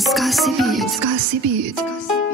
Beat, Scotty Beat.